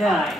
guy.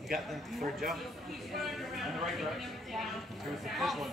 You got them for a jump. In the right direction. There was the first one.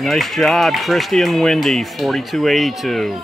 Nice job, Christy and Wendy, 4282.